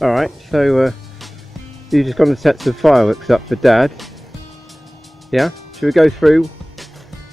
Alright, so uh, you just going to set some fireworks up for Dad. Yeah? Should we go through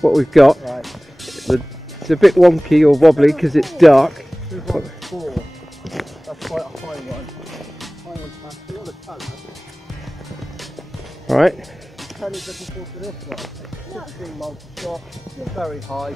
what we've got? Right. It's a bit wonky or wobbly because it's dark. Four. That's quite a high one. High one's massive. Look at the colour. Alright, Penny's looking for this one. 16 multi-shot. Very high.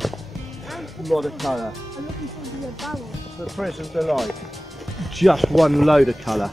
A lot of colour. I'm looking for the barrel. The Delight. Just one load of colour.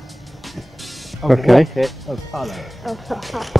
A Okay. rocket of colour.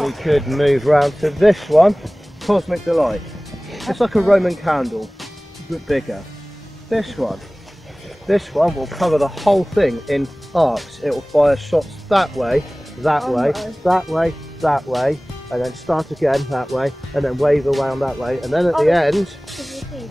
we could move round to this one. Cosmic Delight. It's like a Roman candle, but bigger. This one. This one will cover the whole thing in arcs. It will fire shots that way, that Oh way, no. that way, that way, and then start again that way, and then wave around that way, and then at Oh. the end,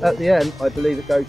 at the end, I believe it goes.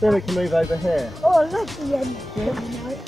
Then we can move over here. Oh, I love the end. Right.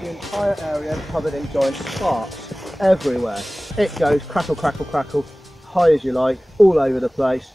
the entire area covered in giant sparks everywhere. It goes crackle, crackle, crackle, high as you like, all over the place.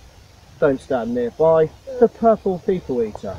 Don't stand nearby. The purple people eater.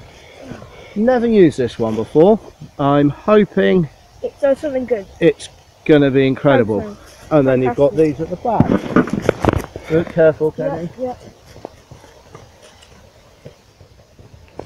Never used this one before. I'm hoping It does something good. it's going to be incredible. And then you've got these at the back. Look careful, Kenny. yeah.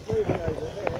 Moving over here.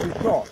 We've got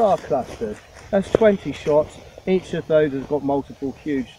star clusters. That's 20 shots. Each of those has got multiple huge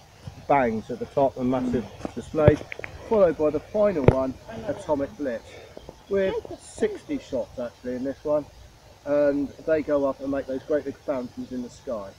bangs at the top and massive displays, followed by the final one, Atomic Blitz, with 60 shots actually in this one. And they go up and make those great big fountains in the sky.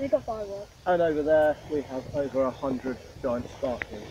We got fireworks. And over there we have over a hundred giant sparklers.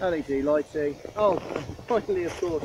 LED lighting. Oh, finally of course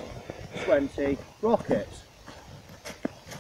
20 rockets.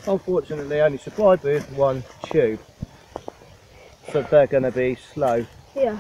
Unfortunately only supplied with one tube. So they're going to be slow. Yeah.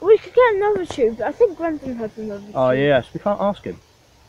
We could get another tube. I think Brendan has another tube. Oh yes, we can't ask him.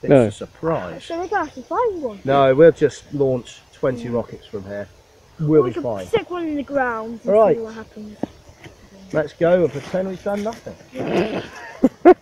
It's No. a surprise. So we're gonna have to find one. No, we'll just launch 20 rockets from here. We'll we be could fine. stick one in the ground and Right. see what happens. Let's go and pretend we've done nothing.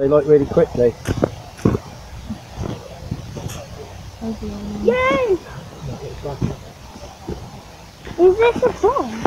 They like really quickly. Yay! Is this a bomb?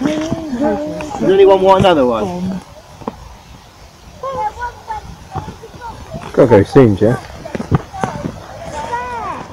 Does anyone want another one? gotta go soon, Jeff.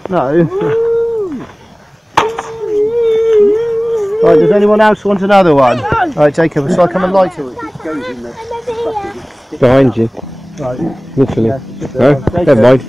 No. right, does anyone else want another one? Right, Jacob, shall I come and light it? Behind you, Right. literally. Yeah, No, there. Jacob. never mind.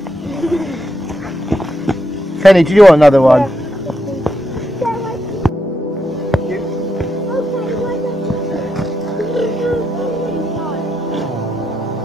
Kenny, do you want another one?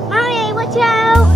Mommy, watch out!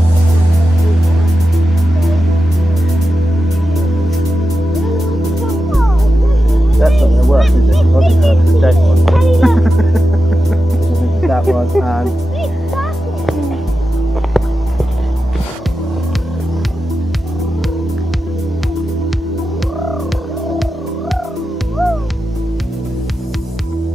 That's not going to work, is it? I'll just have the dead one. that one and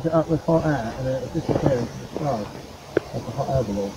fills it up with hot air and then it disappears disappear into the sky like a hot air balloon.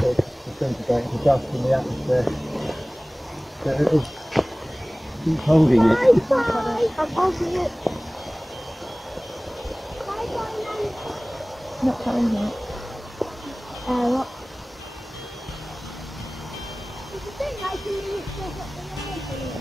So it disintegrates into dust in the atmosphere. So it'll keep holding it. I'm holding it. Not coming yet. Uh, what?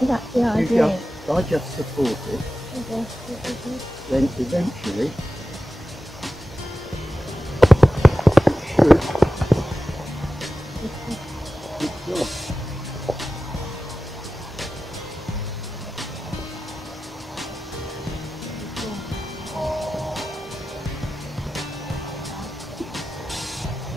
That's the idea. just, I just support it, then eventually it should it's off.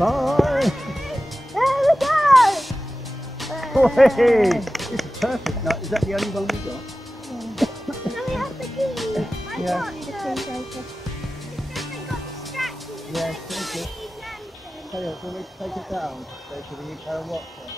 Bye! There we go. Oh, hey, this is perfect. Now, is that the only one we got? Yeah. Yeah, thank you. Tell you, what, do you want me to take it down? So to the UK and watch it?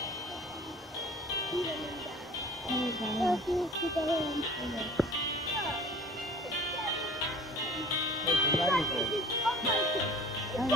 It's amazing. If you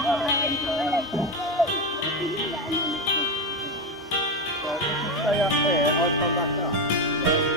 stay up here, I'll come back up.